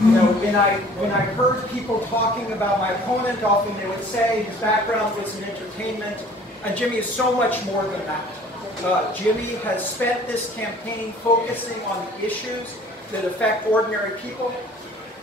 You know, when I when I heard people talking about my opponent, often they would say his background was in entertainment, and Jimmy is so much more than that. Uh, Jimmy has spent this campaign focusing on the issues that affect ordinary people.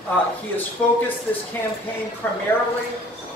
Uh, he has focused this campaign primarily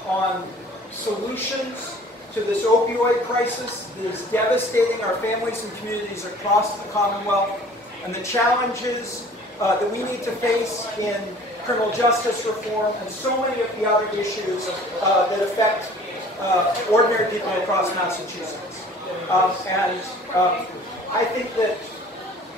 on solutions to this opioid crisis that is devastating our families and communities across the Commonwealth and the challenges uh, that we need to face in criminal justice reform and so many of the other issues uh, that affect uh, ordinary people across Massachusetts. Um, and um, I think that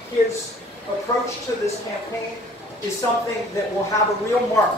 his approach to this campaign is something that will have a real mark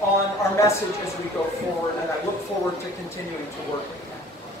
on our message as we go forward, and I look forward to continuing to work with.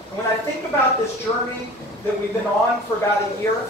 And when I think about this journey that we've been on for about a year,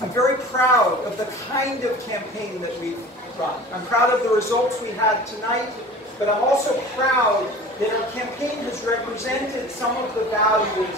I'm very proud of the kind of campaign that we've run. I'm proud of the results we had tonight, but I'm also proud that our campaign has represented some of the values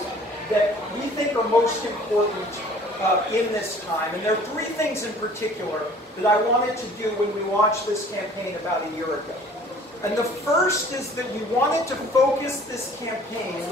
that we think are most important uh, in this time. And there are three things in particular that I wanted to do when we launched this campaign about a year ago. And the first is that we wanted to focus this campaign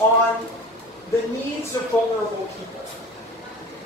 on the needs of vulnerable people,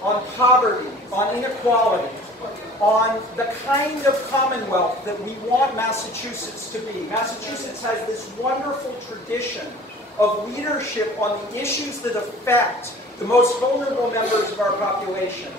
on poverty, on inequality, on the kind of commonwealth that we want Massachusetts to be. Massachusetts has this wonderful tradition of leadership on the issues that affect the most vulnerable members of our population.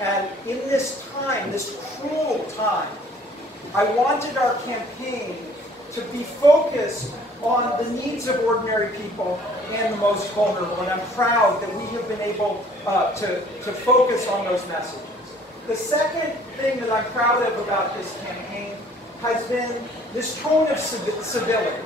And in this time, this cruel time, I wanted our campaign to be focused on the needs of ordinary people and the most vulnerable. And I'm proud that we have been able uh, to, to focus on those messages. The second thing that I'm proud of about this campaign has been this tone of civility.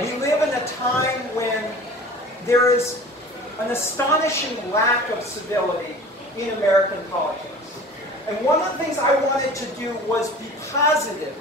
We live in a time when there is an astonishing lack of civility in American politics. And one of the things I wanted to do was be positive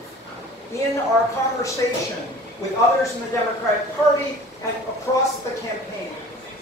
in our conversation with others in the Democratic Party and across the campaign.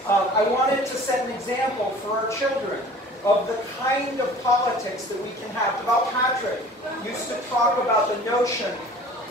Uh, I wanted to set an example for our children of the kind of politics that we can have. Deval Patrick used to talk about the notion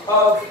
of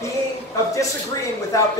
being of disagreeing without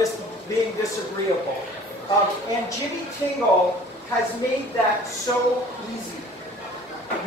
being disagreeable. Um, and Jimmy Tingle has made that so easy.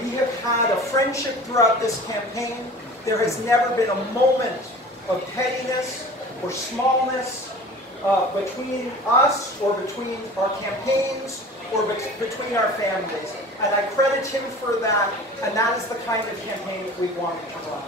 We have had a friendship throughout this campaign. There has never been a moment of pettiness or smallness uh, between us or between our campaigns or be between our families. And I credit him for that, and that is the kind of campaign that we wanted to run.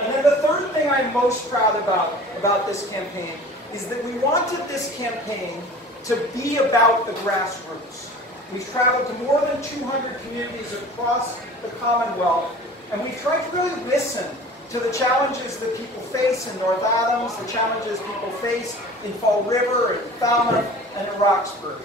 And then the third thing I'm most proud about, about this campaign is that we wanted this campaign to be about the grassroots. We've traveled to more than 200 communities across the Commonwealth, and we've tried to really listen to the challenges that people face in North Adams, the challenges people face in Fall River, in Falmouth, and in Roxbury.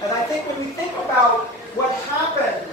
And I think when we think about what happened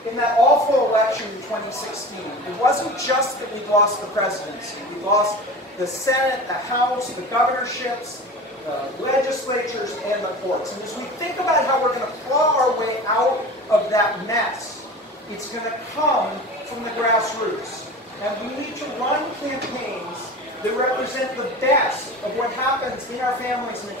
in that awful election in 2016, it wasn't just that we lost the presidency. We lost the Senate, the House, the governorships, the legislatures, and the courts. And as we think about how we're going to claw our way out of that mess, it's going to come from the grassroots. And we need to run campaigns that represent the best of what happens in our families and the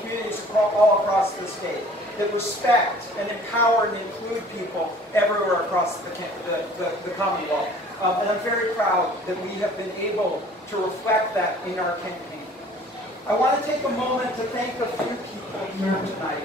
communities all across the state that respect and empower and include people everywhere across the, the, the, the Commonwealth. Um, and I'm very proud that we have been able to reflect that in our campaign. I want to take a moment to thank a few people here tonight.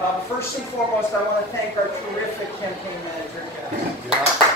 Um, first and foremost, I want to thank our terrific campaign manager, Jess. Yeah.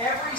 every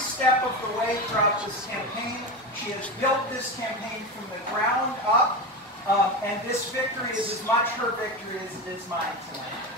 throughout this campaign. She has built this campaign from the ground up, um, and this victory is as much her victory as it is mine tonight.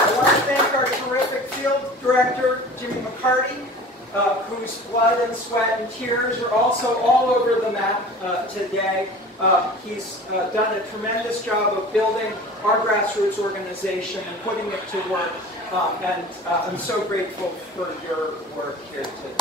I want to thank our terrific field director, Jimmy McCarty, uh, whose blood and sweat and tears are also all over the map uh, today. Uh, he's uh, done a tremendous job of building our grassroots organization and putting it to work. Um, and uh, I'm so grateful for your work here today.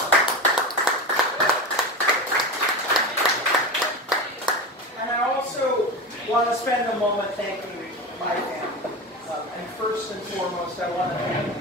And I also want to spend a moment thanking my family. Um, and first and foremost, I want to thank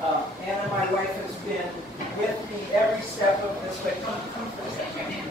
uh, Anna, my wife, has been with me every step of this. But come, come for a second.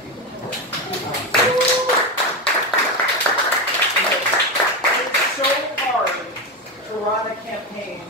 It's so hard to run a campaign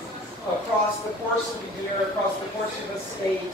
across the course of a year, across the course of a state,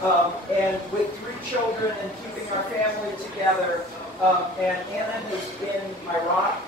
um, and with three children and keeping our family together. Um, and Anna has been my rock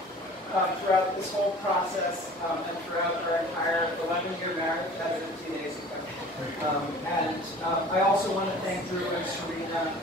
um, throughout this whole process um, and throughout our entire 11-year marriage, as of two days ago. Um, and um, I also want to thank Drew and Serena.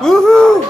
Woohoo!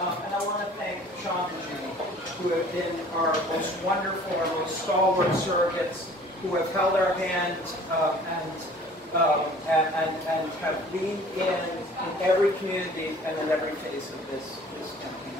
Um, and I want to thank Sean and Jimmy, who have been most wonderful, our most stalwart surrogates, who have held our hand uh, and, um, and, and, and have leaned in in every community and in every phase of this, this campaign.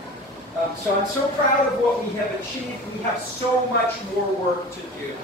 Um, so I'm so proud of what we have achieved. We have so much more work to do.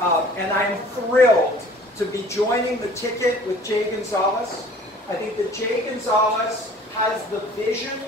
Um, and I'm thrilled to be joining the ticket with Jay Gonzalez. I think that Jay Gonzalez has the vision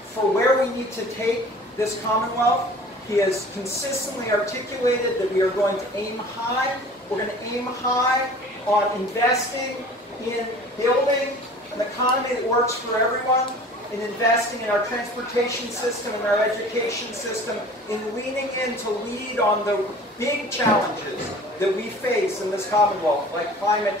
for where we need to take this Commonwealth. He has consistently articulated that we are going to aim high. We're going to aim high on investing in building an economy that works for everyone, in investing in our transportation system and our education system, in leaning in to lead on the big challenges that we face in this Commonwealth, like climate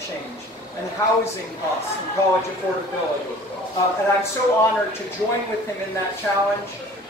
change and housing costs and college affordability. Uh, and I'm so honored to join with him in that challenge.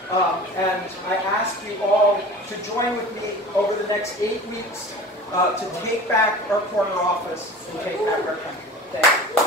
Um, and I ask you all to join with me over the next eight weeks uh, to take back our corner office and take back our country. Thank you.